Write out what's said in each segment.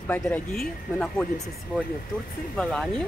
привет, мои дорогие! Мы находимся сегодня в Турции, в Алании,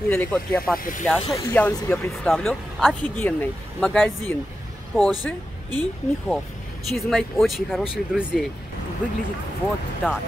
недалеко от Клеопатры пляжа. И я вам себе представлю офигенный магазин кожи и мехов через моих очень хороших друзей. Выглядит вот так.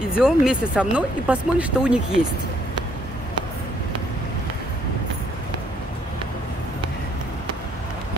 Идем вместе со мной и посмотрим, что у них есть.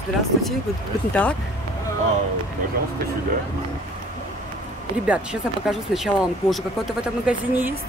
Здравствуйте, Tag. А, пожалуйста, сюда. Ребят, сейчас я покажу сначала вам кожу, какой-то в этом магазине есть.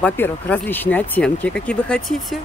Во-первых, различные оттенки, какие вы хотите.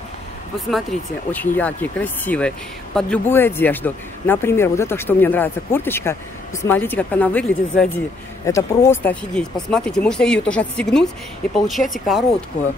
Посмотрите, очень яркие, красивые, под любую одежду. Например, вот это, что мне нравится, курточка. Посмотрите, как она выглядит сзади. Это просто офигеть. Посмотрите, можете ее тоже отстегнуть и получаете короткую.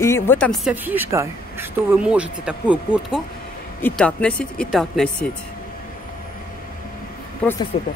И в этом вся фишка, что вы можете такую куртку и так носить, и так носить. Просто супер.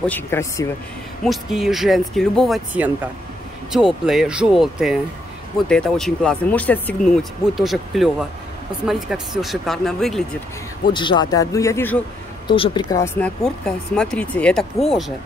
Очень красивые. Мужские, женские, любого оттенка. Теплые, желтые. Вот это очень классно. Можете отстегнуть, будет тоже клево. Посмотрите, как все шикарно выглядит. Вот сжато. Одну я вижу, тоже прекрасная куртка. Смотрите, это кожа.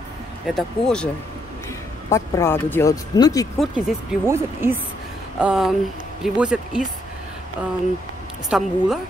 Это кожа. Под Праду делают. Многие куртки здесь привозят из, э, привозят из э, Стамбула.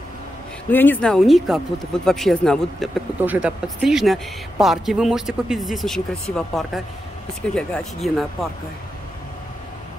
Ну, я не знаю, у них как, вот, вот вообще я знаю, вот тоже это подстриженная. Парки вы можете купить здесь, очень красивая парка. Посмотрите, какая офигенная парка.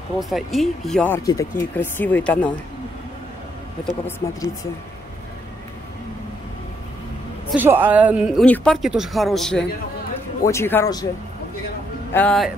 Просто и яркие такие красивые тона. Вы только посмотрите. Слушай, а, у них парки тоже хорошие. Очень хорошие. А,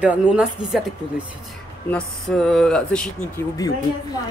да, но у нас нельзя такую носить. Нас э, защитники убьют.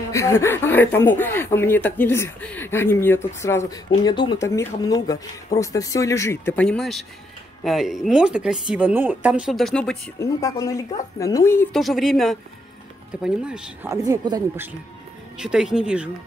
Поэтому мне так нельзя. Они мне тут сразу... У меня дома там меха много. Просто все лежит, ты понимаешь? Э, можно красиво, но там что должно быть, ну, как он элегантно, ну и в то же время, ты понимаешь? А где, куда они пошли? Что-то их не вижу.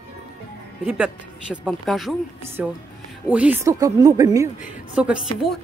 Ребят, сейчас вам покажу все. Ой, столько много мер, столько всего.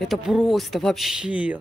Это просто вообще.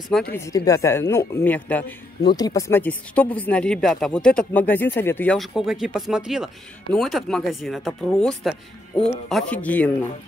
Посмотрите, ребята, ну, мех, да, внутри посмотрите. Чтобы вы знали, ребята, вот этот магазин советую. Я уже кое-какие посмотрела, но этот магазин, это просто о, офигенно.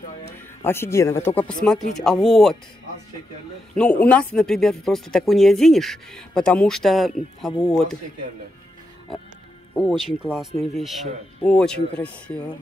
Офигенно, вы только посмотрите. А вот, ну, у нас, например, просто такой не оденешь, потому что, а вот, очень классные вещи, очень красиво.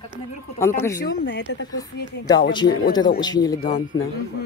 Как наверху, а ну, покажи. темное, это такой светленький. Да, очень, вот это очень элегантно. Угу.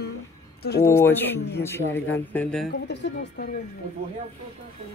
Тоже очень, очень элегантная, да. Как будто все двустороннее.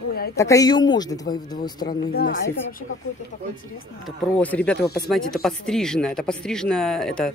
Ой, а так а ее можно двое, в двустороннюю да, носить. это вообще какой-то такой интересный. Это просто, ребята, вы посмотрите, это подстрижено, это подстрижено, это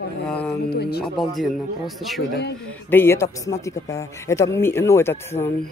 э, обалденно, просто чудо. Да и это, посмотри, какая, это, ну, этот, э,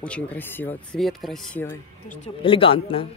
очень красиво, цвет красивый, элегантно.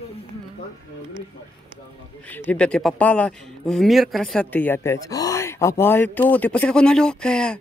Ребят, я попала в мир красоты опять. Ой, а пальто, ты посмотри, какое оно легкое.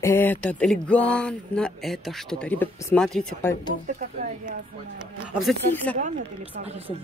Это элегантно, это что-то. Ребят, посмотрите пальто. А взади, взади,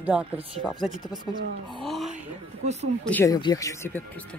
да, красиво. А взади ты посмотри. Ой, такую сумку. Сейчас, я хочу себе просто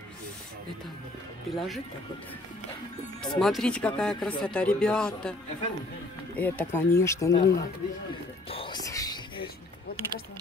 это приложить так вот. Смотрите, какая красота, ребята. Это, конечно, ну, вот, мне кажется,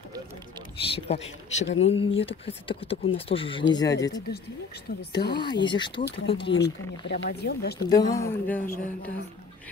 Шикарно. Шикарно. Ну, мне так кажется, такой, такой у нас тоже уже нельзя одеть. Это дождевик, что ли? Да, если что, то смотри. Прям одел, да? Чтобы да, да, да, да.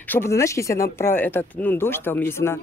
Чтобы, знаешь, если она про этот, ну, дождь там, если она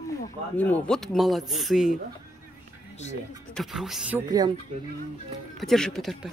не мог. Вот молодцы. Это просто все прям. Подержи, потерпи.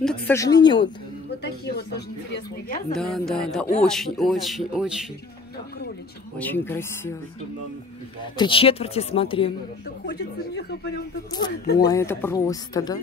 Ну, к сожалению, вот... Вот такие вот тоже интересные вязаные. Да, да, да, очень, очень, очень. Очень красиво. Три четверти смотри. Хочется меха прям такой. Ой, это просто, да?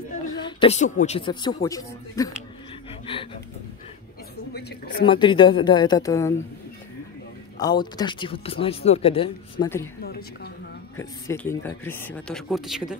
Да все хочется, все хочется. Смотри, да, да, этот... Э, а вот подожди, вот посмотри, снорка, да? Смотри. Светленькая, красивая. Тоже курточка, да?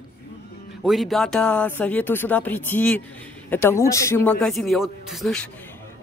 Ой, ребята, советую сюда прийти. Это лучший магазин. Я вот, ты знаешь,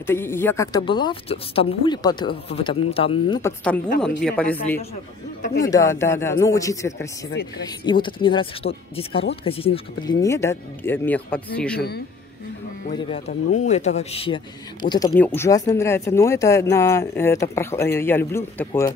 это я как-то была в, в Стамбуле, под, в этом, там, ну, под Стамбулом меня повезли. Тоже, ну, ну да, да, да. Ну, очень цвет красивый. цвет красивый. И вот это мне нравится, что здесь короткая, здесь немножко подлиннее, да, э, мех подстрижен. Угу. Ой, ребята, ну это вообще, вот это мне ужасно нравится, но это на, это э, я люблю такое.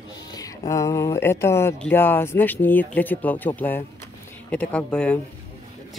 Э, это для, знаешь, не для тепло, теплое. Это как бы,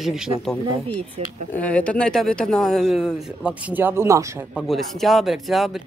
видишь, она На ветер такой. Э, Это, на- это, это на э, сентябрь, наша погода. Сентябрь, октябрь.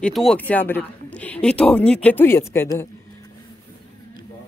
И то октябрь. И то не для турецкой, да.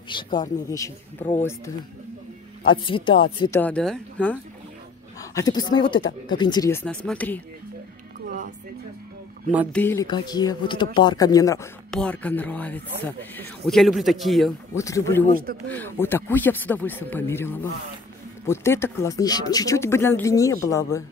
Шикарные вещи. Просто. А цвета, цвета, да? А? А ты посмотри вот это, как интересно, смотри. Класс. Модели какие. Вот это парка мне нравится. Парка нравится. Вот я люблю такие. Вот люблю. Вот такую я бы с удовольствием померила бы. Вот это классно. Чуть-чуть бы для- длиннее была бы.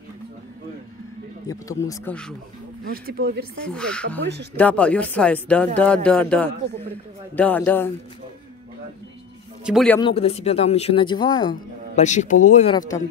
Я потом ему скажу. Может, типа оверсайз взять побольше, чтобы... Да, по оверсайз, да, да, да, да. Да, да. Тем более я много на себя там еще надеваю. Больших пуловеров там.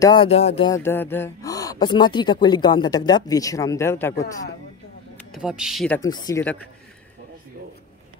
Да, да, да, да, да. Посмотри, какой элегантно тогда вечером, да, вот так вот. Это вообще так ну, в стиле так.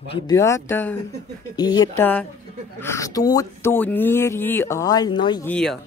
Ребята, и это что-то нереальное.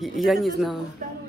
Я не знаю. А.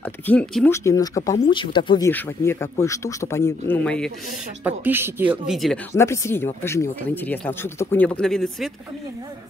А ты, ты можешь немножко помочь вот так вывешивать мне кое-что, чтобы они, ну, мои подписчики видели? На при среднего, покажи мне вот это интересно. Что-то такой необыкновенный цвет?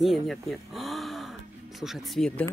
Нет, нет, нет. А, Слушай, цвет, да?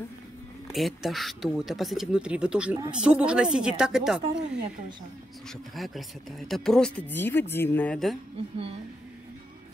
Это что-то. Посмотрите внутри. Вы тоже все можно носить и так, и так. Тоже. Слушай, какая красота. Это просто диво дивное, да?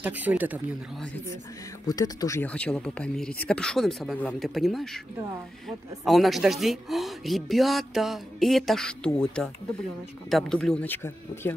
Так все это мне нравится. Вот это тоже я хотела бы померить. С капюшоном самое главное, ты понимаешь? Да, вот. А у нас же дожди. О, ребята, это что-то. Дубленочка. Да, дубленочка. Вот я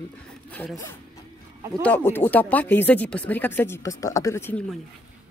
раз. А Вот, та, вот, вот парка, и сзади, посмотри, как сзади, поспа- обрати внимание.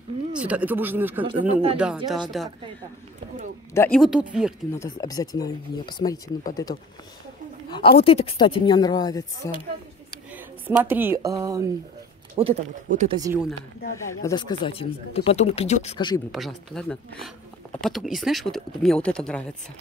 М. Сюда, это можно немножко, Можно ну, да, сделать, да, да. это, Да, и вот тут верхнюю надо обязательно мне, посмотрите, ну, под эту. А вот это, кстати, мне нравится. Смотри, ам, вот это вот, вот это зеленое. Да, да, я Надо сказать ему. Ты потом придет, скажи ему, пожалуйста, ладно? А потом, и знаешь, вот мне вот это нравится.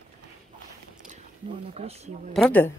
Ну, она красивая. Правда?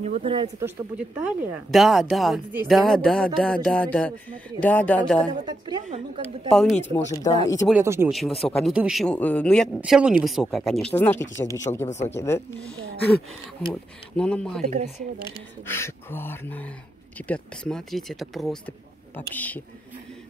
Мне вот нравится то, что будет талия. Да, да, вот здесь. да, да, вот да, да, да. красиво. Да, да, что да. когда вот так прямо, ну, как бы талия Полнить нет, может, да. И тем более я тоже не очень высокая. Ну, ты еще, э, ну, я все равно не высокая, конечно. Знаешь, какие сейчас девчонки высокие, да? Ну, да. Вот. Но она Это маленькая. красиво даже на себя. Шикарная. Ребят, посмотрите, это просто вообще.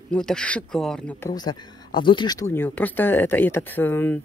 Ну, это шикарно, просто. А внутри что у нее? Просто это этот... эм,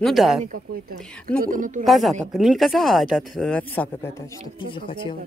ну да. Ну, коза как. Ну, не коза, а этот, э, овца какая-то. Что-то Кто-то не захотела.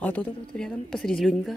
А тут вот рядом, посмотри, зелененькая.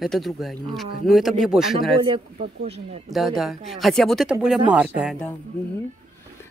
Это другая немножко. А, ну, она это мне более- больше она нравится. более покоженная. Да, более да. такая- Хотя вот это, Это более замша? маркая, да. Мгм.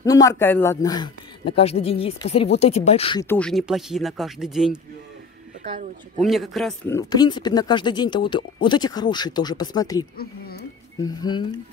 Ну, маркая, ладно. На каждый день есть. Посмотри, вот эти большие тоже неплохие на каждый день. Покороче. У меня как раз, ну, в принципе, на каждый день-то вот, вот эти хорошие тоже, посмотри. Мгм. Мгм.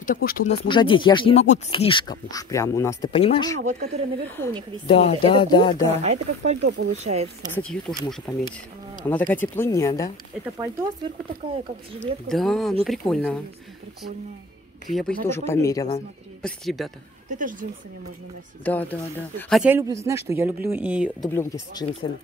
Ну, такое, что у нас можно одеть. Я ж не могу слишком уж прям у нас, ты понимаешь? А, вот которые наверху у них висит. Да, Это да, да, куртка, да. А это как пальто получается. Кстати, ее тоже можно померить. А, Она такая теплынная, да? Это пальто, а сверху такая, как жилетка. Да, Слушай, ну, прикольно. Прикольно. Я бы их Надо тоже померила. посмотреть. Посмотрите, ребята. Это с джинсами можно носить. Да, да, да. Хотя я люблю, знаешь что, я люблю и дубленки с джинсами.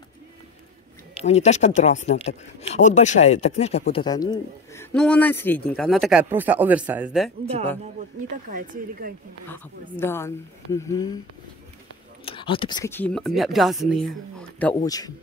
Они, знаешь, контрастно так. А вот большая, так знаешь, как вот эта, ну, ну она средненькая, она такая просто оверсайз, да? Да, Типа. она вот не такая, те элегантнее. А, Да. мгм. А вот ты посмотри, какие Цвет вязаные. красивый. Да, очень.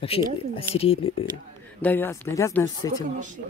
Вообще, Вязаная? серебряная. Да, вязаная, вязаная с этим. шили.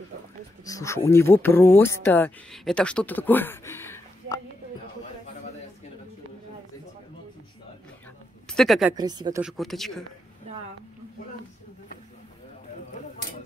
Слушай, у него просто, это что-то такое. Смотри, какая красивая тоже курточка. Да.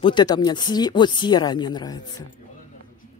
Вот это мне, вот серая мне нравится.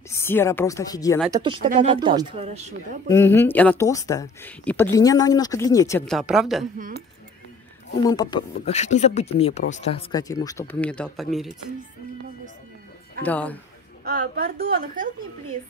Серая просто офигенно. Это точно Она такая, как там. хорошо, да? будет? Мгм, И она толстая. И по длине она немножко длиннее, чем та, правда? Мгм. Ну, мы поп- как не забыть мне просто сказать ему, чтобы мне дал померить. Не, не могу снять. Да. А, пардон, help me, please.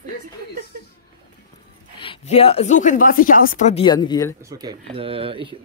Wir suchen, was ich ausprobieren will. Okay. Äh, ich,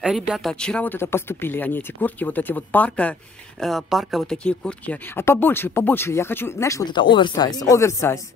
Э, Ребята, вчера вот это поступили они, эти куртки, вот эти вот парка, э, парка вот такие куртки. А побольше, побольше. Я хочу, знаешь, вот это оверсайз, оверсайз.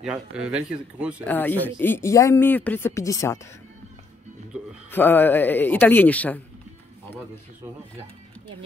Größe? Э, Я имею, в принципе, 50. Du- Э,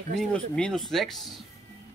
кажется, Minus, minus 6.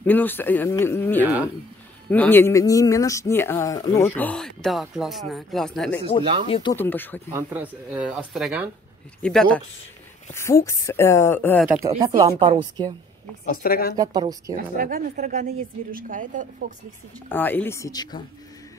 Минус... э, ми- ми- Да. м, Да. Не, не, не минус, не... а, ну, вот, да, классно, классно. Вот, и тут он äh, Astragan. Ребята, Fuchs. Фукс, э, этот, как лам по-русски? Astragan. Как по-русски? Астраган, астрагана есть зверюшка, а это фокс лисичка. А, и лисичка.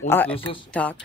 А, так.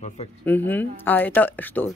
perfekt. Мгм. А это что?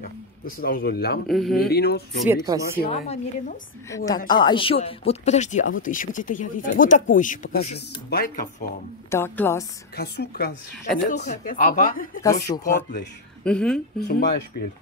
Ja. Das ist auch so ein Lamm. Merinos. So ein Цвет красивый. Мама Меринос? Ой, Так, а, а еще, вот подожди, а вот еще где-то я видела. Вот такой еще покажи. Bikerform. Так, класс. Kasuka. Это- косуха. Aber. Мгм. Zum Beispiel.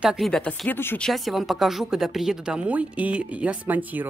Так, ребята, следующую часть я вам покажу, когда приеду домой и я смонтирую.